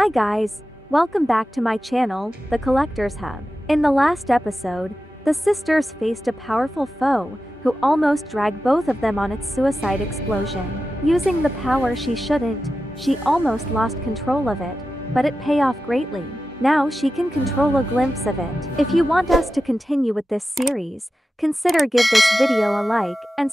Hi guys, welcome back to my channel, The Collector's Hub. In the last episode, the sisters faced a powerful foe who almost dragged both of them on its suicide explosion. Using the power she shouldn't, she almost lost control of it, but it pay off greatly. Now she can control a glimpse of it. If you want us to continue with this series, consider give this video a like and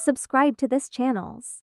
subscribe to this channels.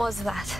was that?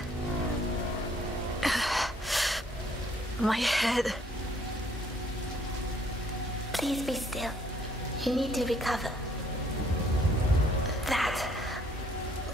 My head. Please be still. You need to recover. That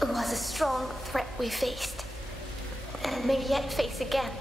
was a strong threat we faced. And may yet face again.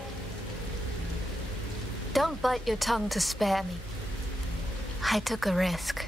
Don't bite your tongue to spare me. I took a risk.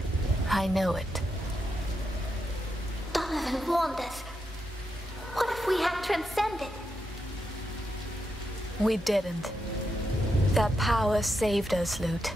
I know it. Donovan warned us. What if we had transcended? We didn't. That power saved us, Lute.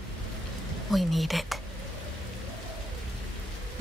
We need it.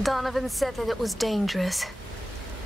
Donovan said that it was dangerous.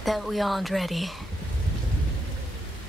That we aren't ready.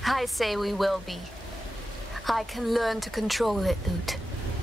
I say we will be. I can learn to control it, Lute.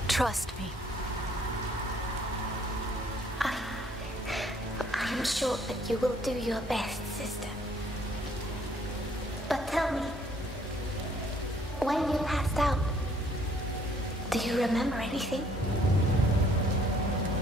Trust me. Ah, I am sure that you will do your best, sister. Do you remember anything?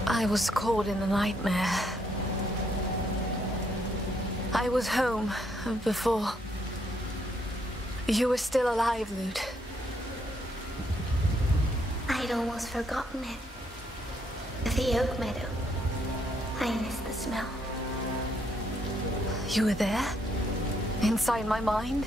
I was caught in a nightmare. I was home before. You were still alive, Lute. I'd almost forgotten it. The oak meadow. I miss the smell. You were there? Inside my mind?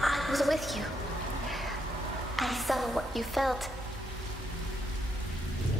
I was with you. Saw what you felt.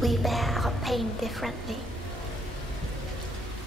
We bear our pain differently.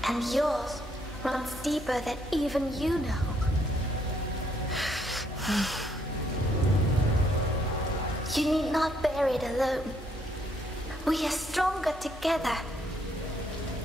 And yours runs deeper than even you know. You need not bear it alone. We are stronger together.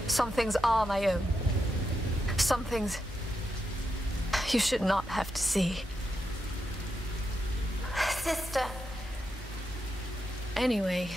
Some things are my own. Some things you should not have to see. Sister, Anyway,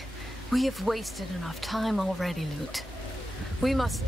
we have wasted enough time already, Lute. We must.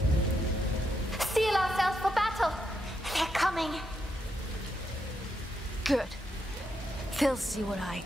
steel ourselves for battle. They're coming. Good. They'll see what I.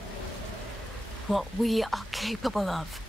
what we are capable of.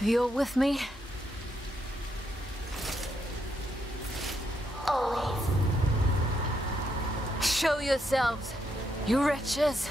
You're with me? Always. Show yourselves, you wretches.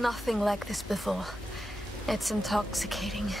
Nothing like this before. It's intoxicating.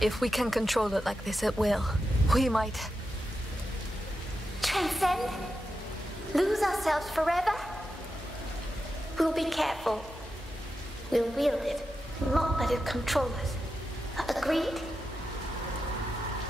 If we can control it like this at will, we might. Transcend? Lose ourselves forever? We'll be careful. We'll wield it, not let it control us. Agreed?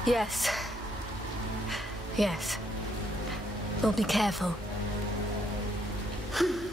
Yes. Yes. We'll be careful. Hmm.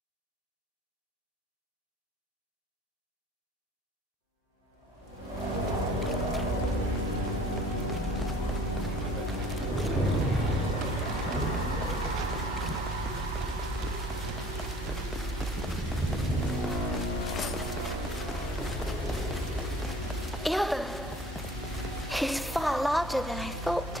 Larger than I thought.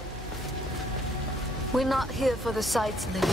We're not here for the sights, Lute.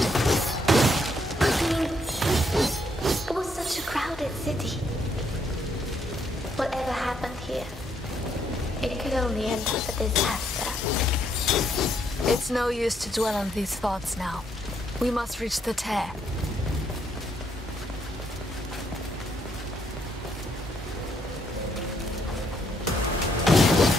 I mean, it was such a crowded city. Whatever happened here, it could only end with a disaster. It's no use to dwell on these thoughts now. We must reach the tear.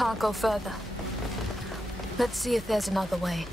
Can't go further. Let's see if there's another way.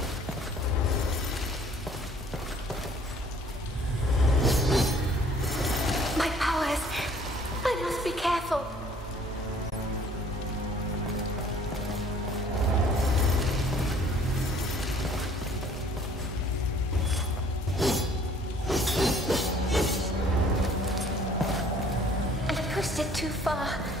It too far.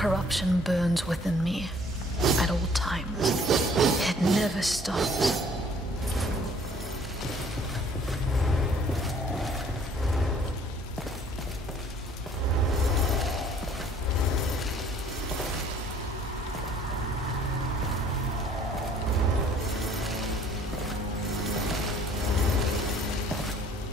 Corruption burns within me at all times. It never stops.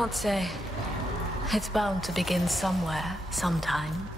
Can't say. It's bound to begin somewhere, sometime.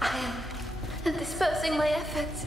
I am dispersing my efforts.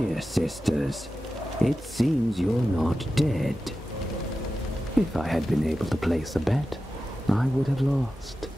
Dear sisters, it seems you're not dead. If I had been able to place a bet, I would have lost.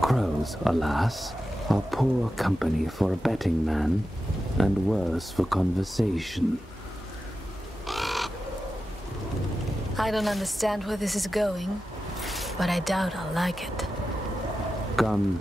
Crows, alas, are poor company for a betting man, and worse for conversation. I don't understand where this is going, but I doubt I'll like it. Come,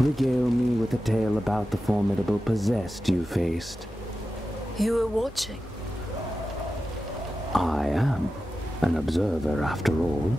regale me with a tale about the formidable possessed you faced. You were watching. I am an observer after all.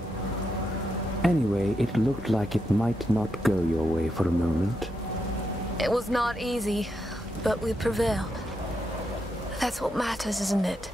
Anyway, it looked like it might not go your way for a moment. It was not easy, but we prevailed. That's what matters, isn't it?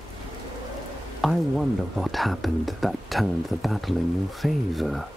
I wonder what happened that turned the battle in your favor.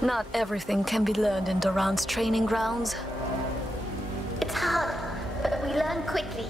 Not everything can be learned in Duran's training grounds. It's hard, but we learn quickly.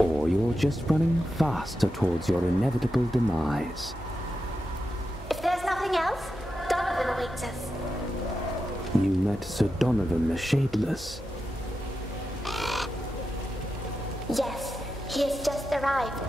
Or you're just running faster towards your inevitable demise. If there's nothing else, Donovan awaits us. You met Sir Donovan the Shadeless. Yes, he has just arrived.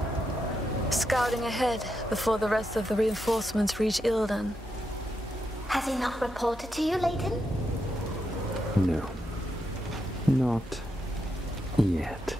Scouting ahead before the rest of the reinforcements reach Ildan. Has he not reported to you, Leighton? No. Not yet.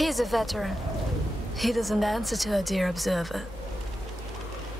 He's a veteran. He doesn't answer to a dear observer.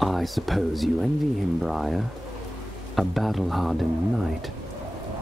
I suppose you envy him, Briar. A battle-hardened knight.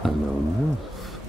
A lone wolf.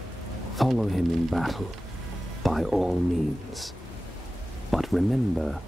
Follow him in battle, by all means. But remember,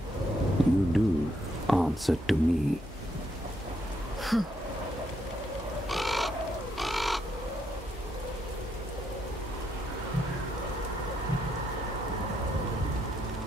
you do answer to me. Hmm.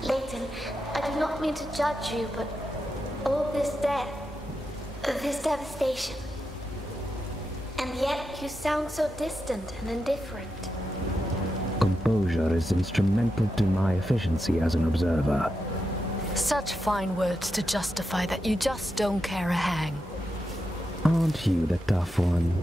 Leighton, I do not mean to judge you, but all this death, this devastation. And yet you sound so distant and indifferent. Composure is instrumental to my efficiency as an observer. Such fine words to justify that you just don't care a hang. Aren't you the tough one?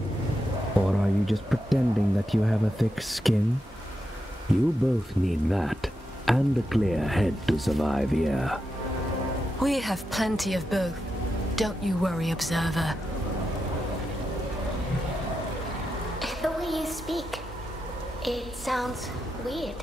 Or are you just pretending that you have a thick skin? You both need that, and a clear head to survive here. We have plenty of both. Don't you worry, observer. The way you speak, it sounds weird.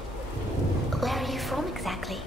Where are you from exactly?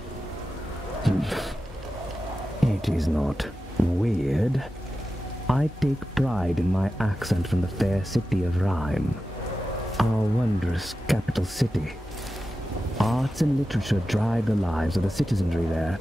It is not weird. I take pride in my accent from the fair city of Rhyme, our wondrous capital city. Arts and literature drive the lives of the citizenry there.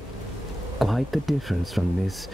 Quite the difference from this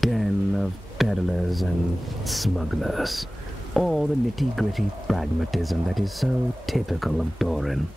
den of peddlers and smugglers. All the nitty-gritty pragmatism that is so typical of Doran.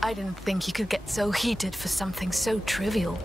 I didn't think you could get so heated for something so trivial.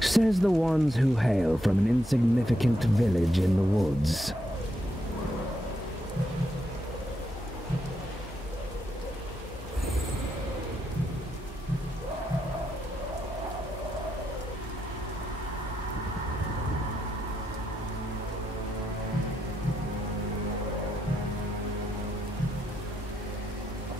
Says the ones who hail from an insignificant village in the woods.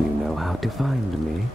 You know how to find me.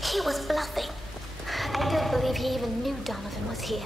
He was bluffing. I don't believe he even knew Donovan was here.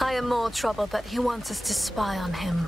I am more trouble, but he wants us to spy on him.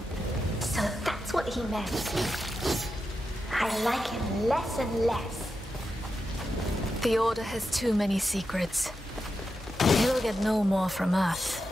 So that's what he meant. I like him less and less. The Order has too many secrets. He'll get no more from us.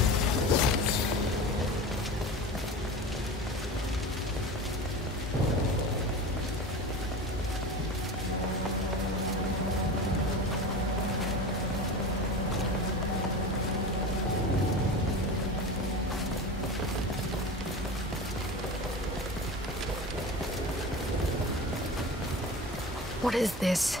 What is this?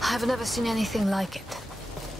I've never seen anything like it.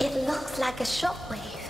It looks like a shockwave,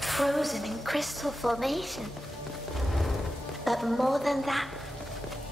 frozen in crystal formation. But more than that,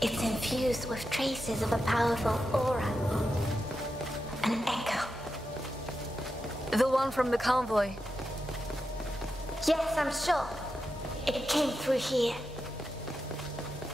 it's infused with traces of a powerful aura. An echo. The one from the convoy. Yes, I'm sure. It came through here.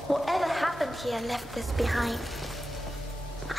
Whatever happened here left this behind.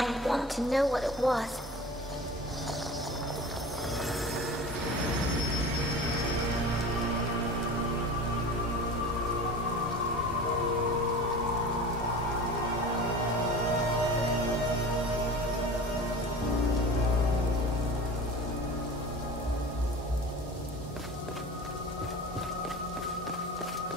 I want to know what it was.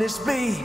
This be?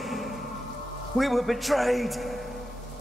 We were betrayed.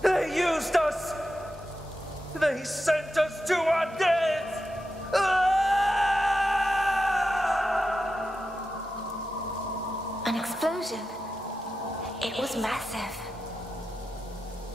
They used us. They sent us to our death. Ah! An explosion. It was massive.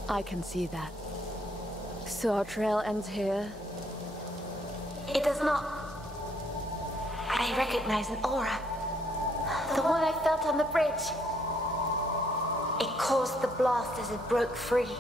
I can see that. So our trail ends here? It does not. I recognize an aura. The one I felt on the bridge. It caused the blast as it broke free.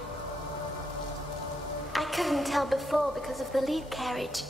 I couldn't tell before because of the lead carriage.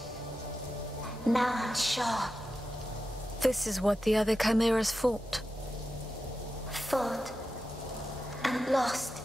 Now I'm sure. This is what the other chimeras fought. Fought. And lost.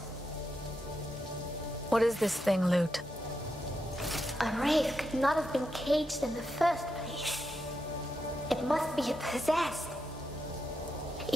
What is this thing, Lute? A wraith could not have been caged in the first place. It must be possessed.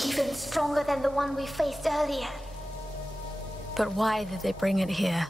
Even stronger than the one we faced earlier. But why did they bring it here?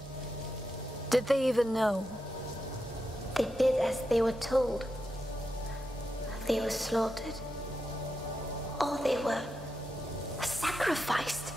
Did they even know? They did as they were told. They were slaughtered. Or they were sacrificed.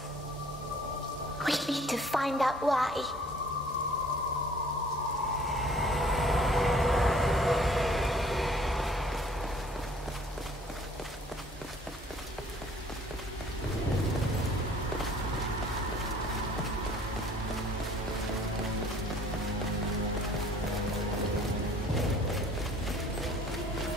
We need to find out why.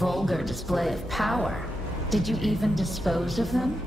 Vulgar display of power. Did you even dispose of them?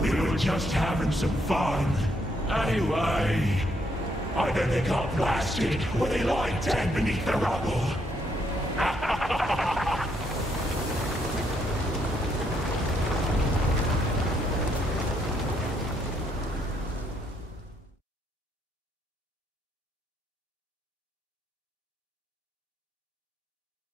We were just having some fun. Anyway, either they got blasted or they lie dead beneath the rubble.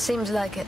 Seems like it.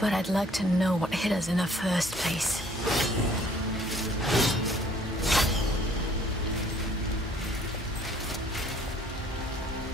But I'd like to know what hit us in the first place.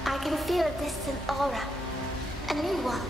I can feel a distant aura. A new one.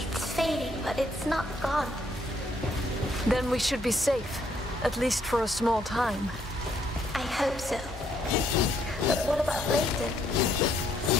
It's fading, but it's not gone. Then we should be safe. At least for a small time. I hope so. But what about Leighton?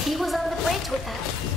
He was on the bridge with us.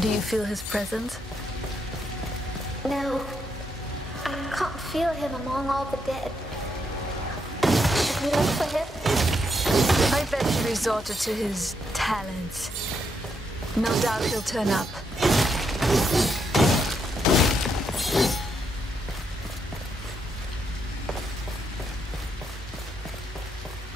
Do you feel his presence? No. I can't feel him among all the dead. Should we look for him? I bet he resorted to his talents. No doubt he'll turn up.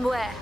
From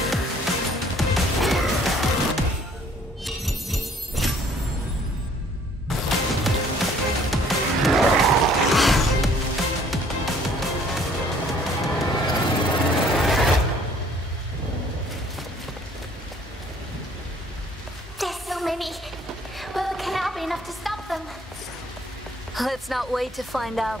Wait to find out.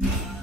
You.